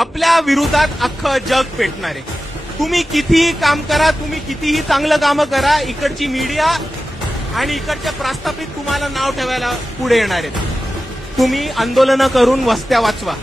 आपल्या विरोधात अख्खं जग पेटणार आहे. तुम्ही कितीही काम करा तुम्ही कितीही चांगलं कामं करा इकडची मीडिया आणि इकडच्या प्रस्थापित तुम्हाला नाव ठेवायला पुढे येणार आहेत. तुम्ही आंदोलनं करून वस्त्या वाचवा.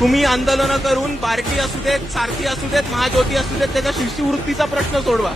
तुम्ही आंदोलनं करून बार्टी असू देत सारथी असू देत महाज्योती असू देत त्याच्या शिष्यवृत्तीचा प्रश्न सोडवा.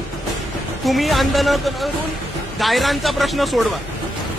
तुम्ही आंदोलन करून गायरांचा प्रश्न सोडवा.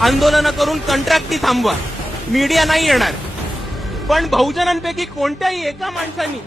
आंदोलनं करून कंत्राक्टी थांबवा. मीडिया नाही येणार. पण बहुजनांपैकी कोणत्याही एका माणसानी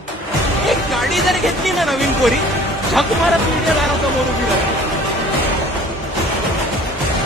एक गाडी जर घेतली ना नवीन कोरी झक मारत मीडिया दारासमोर उभी राहते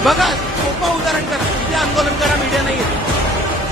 बघा सोपं उदाहरण करा. तिथे आंदोलन करा मीडिया नाही येते.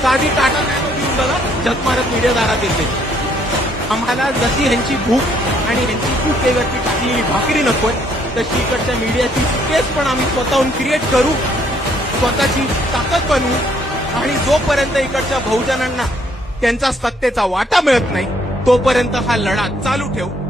साधी टाटा नॅनो घेऊन बघा झक मारत मीडिया दारात येते. आम्हाला जशी ह्यांची भूक आणि ह्यांची भूकेवरती टाकलेली भाकरी नकोय तशी इकडच्या मीडियाची स्पेस पण आम्ही स्वतःहून क्रिएट करू स्वतःची ताकद बनवू आणि जोपर्यंत इकडच्या बहुजनांना त्यांचा सत्तेचा वाटा मिळत नाही. तोपर्यंत हा लढा चालू ठेवू.